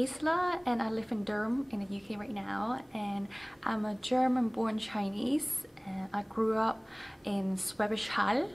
Gisela and I live in Durham in the UK right now and I'm a German born Chinese and I grew up in Schwäbisch Hall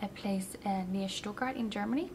a place uh, near Stuttgart in Germany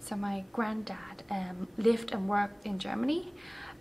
so my granddad um, lived and worked in Germany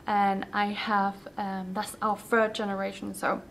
and I have um, that's our third generation so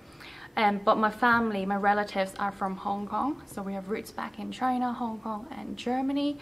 um, but my family, my relatives are from Hong Kong. So we have roots back in China, Hong Kong and Germany.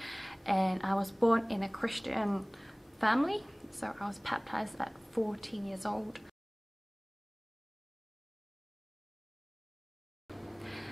And I was born in a Christian family. So I was baptized at 14 years old.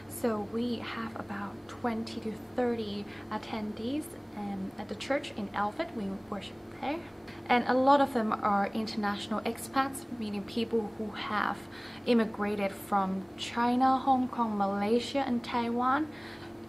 So we have about 20 to 30 attendees um, at the church in Alfred. We worship there and a lot of them are international expats meaning people who have immigrated from China, Hong Kong, Malaysia and Taiwan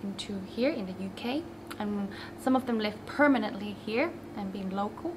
into here in the UK and some of them live permanently here and being local.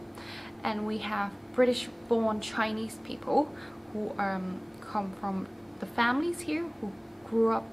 And we have British born Chinese people who um, come from the families here who grew up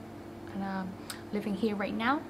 and uh, living here right now.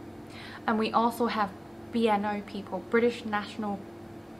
And we also have BNO people British national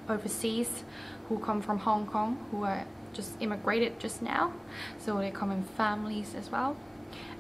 overseas who come from Hong Kong who are just immigrated just now. So they come in families as well.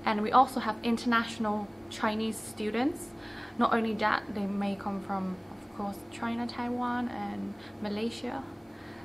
And we also have international Chinese students not only that they may come from of course China Taiwan and Malaysia.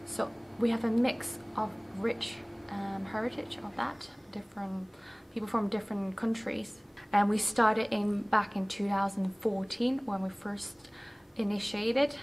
So we have a mix of rich um, heritage of that different people from different countries. And we started in back in 2014 when we first initiated.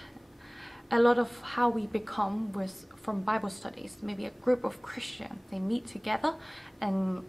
A lot of how we become was from Bible studies. Maybe a group of Christians, they meet together and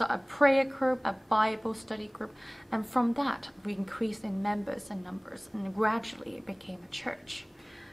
a prayer group, a Bible study group, and from that we increased in members and numbers, and gradually it became a church.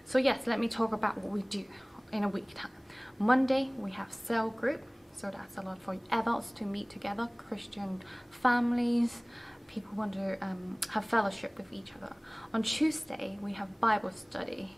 So yes, let me talk about what we do in a week time. Monday we have cell group, so that's a lot for adults to meet together, Christian families, people want to um, have fellowship with each other. On Tuesday, we have Bible study.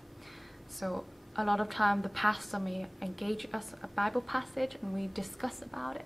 So a lot of time the pastor may engage us a Bible passage and we discuss about it.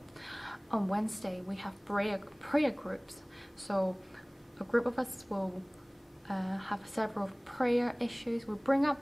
On Wednesday, we have prayer, prayer groups. So a group of us will uh, have several prayer issues. We'll bring up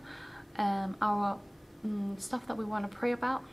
um, our um, stuff that we want to pray about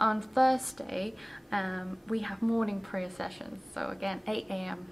on Thursday um, we have morning prayer sessions so again 8 a.m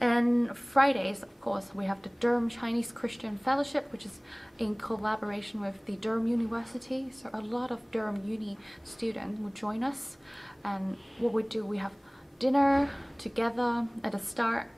and Fridays, of course, we have the Durham Chinese Christian Fellowship, which is in collaboration with the Durham University. So a lot of Durham Uni students will join us. And what we do, we have dinner together at the start,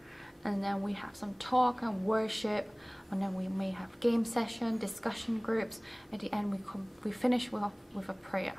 and then we have some talk and worship, and then we may have game session, discussion groups. At the end, we, we finish with, with a prayer.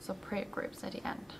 So prayer groups at the end.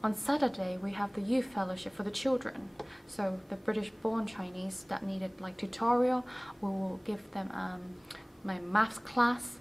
On Saturday, we have the youth fellowship for the children. So the British born Chinese that needed like tutorial, we will give them um, my maths class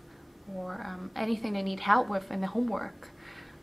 or um, anything they need help with in the homework.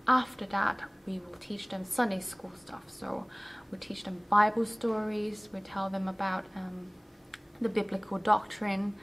After that, we will teach them Sunday school stuff. So we teach them Bible stories, we tell them about um, the biblical doctrine.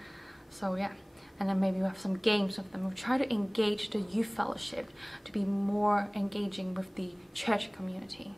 So yeah, and then maybe we have some games with them. We try to engage the youth fellowship to be more engaging with the church community.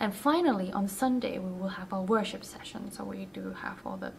And finally, on Sunday, we will have our worship session. So we do have all the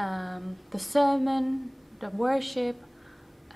um, the sermon, the worship,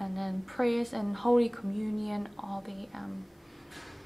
and then prayers and Holy Communion, all the um,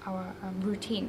our um, routine.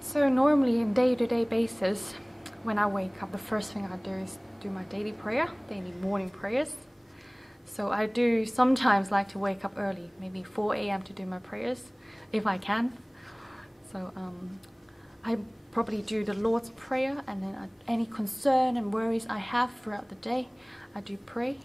So normally, in day-to-day -day basis, when I wake up, the first thing I do is do my daily prayer, daily morning prayers. So I do sometimes like to wake up early, maybe 4 a.m. to do my prayers, if I can. So um, I probably do the Lord's Prayer and then any concern and worries I have throughout the day, I do pray.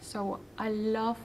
So I love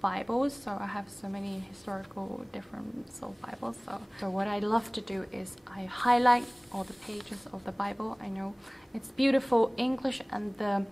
Bibles, so I have so many historical different soul Bibles. So, so what I love to do is I highlight all the pages of the Bible. I know it's beautiful English and the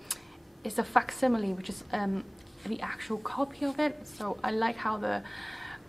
it's a facsimile, which is um, the actual copy of it. So I like how the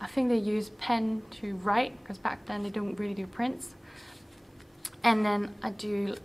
I think they use pen to write because back then they don't really do prints. And then I do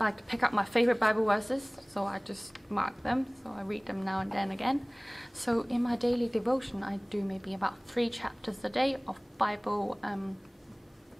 like to pick up my favorite Bible verses, so I just mark them, so I read them now and then again. So in my daily devotion, I do maybe about three chapters a day of Bible, um,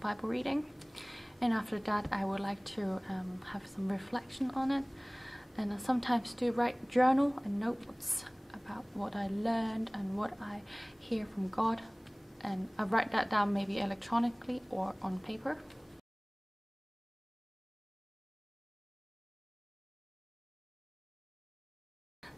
Bible reading. And after that, I would like to um, have some reflection on it. and I sometimes do write journal and notes about what I learned and what I hear from God and I write that down maybe electronically or on paper.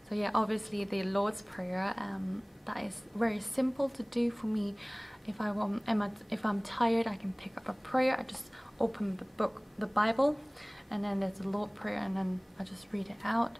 So yeah, obviously the Lord's Prayer, um, that is very simple to do for me. If I want, if I'm tired, I can pick up a prayer. I just open the book, the Bible, and then there's the Lord Prayer, and then I just read it out.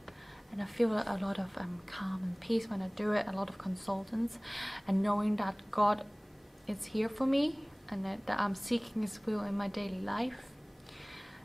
And I feel a lot of um, calm and peace when I do it. A lot of consultants, and knowing that God is here for me, and that, that I'm seeking His will in my daily life.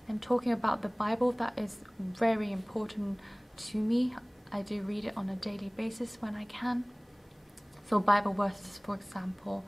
And talking about the Bible, that is very important to me. I do read it on a daily basis when I can. So Bible verses, for example,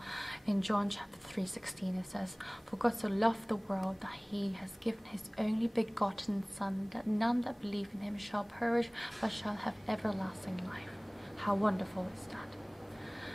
in John chapter 3, 16, it says, For God so loved the world that he has given his only begotten Son, that none that believe in him shall perish, but shall have everlasting life. How wonderful is that?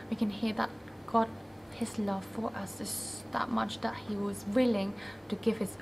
We can hear that God, his love for us is that much that he was willing to give his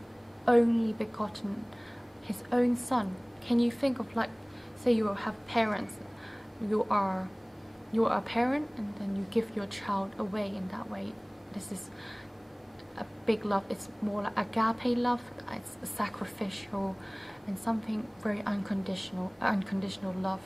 only begotten, his own Son. Can you think of like say you have parents you are you are a parent and then you give your child away in that way. This is a big love. It's more like agape love. It's sacrificial and something very unconditional unconditional love.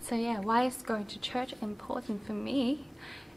So yeah why is going to church important for me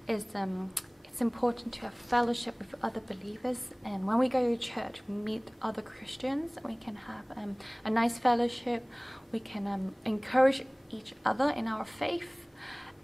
is um it's important to have fellowship with other believers and when we go to church we meet other Christians we can have um, a nice fellowship. We can um, encourage each other in our faith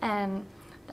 and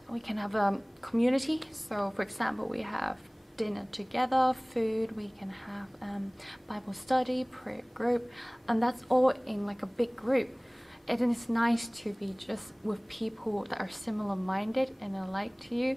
we can have a community. So for example we have dinner together food we can have um, Bible study prayer group and that's all in like a big group. And it is nice to be just with people that are similar minded and alike to you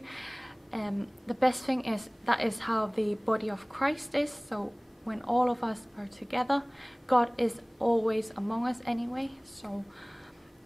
um, the best thing is that is how the body of Christ is. So when all of us are together God is always among us anyway. So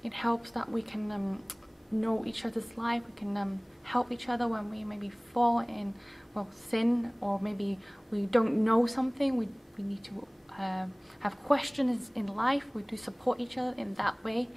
it helps that we can um, know each other's life. We can um, help each other when we maybe fall in well sin or maybe we don't know something. We, we need to uh, have questions in life. We do support each other in that way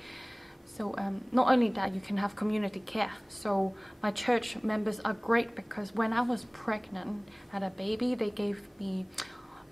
so um, not only that, you can have community care. So my church members are great because when I was pregnant, and had a baby, they gave me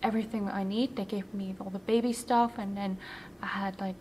everything I need. They gave me all the baby stuff and then I had like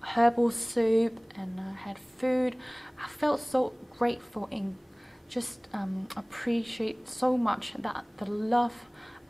herbal soup and I had food. I felt so grateful and just um, appreciate so much that the love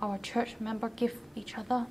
our church member give each other,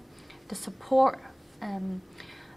the support. Um,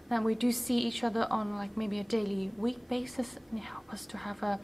then we do see each other on like maybe a daily week basis and it helps us to have a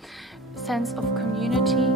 sense of community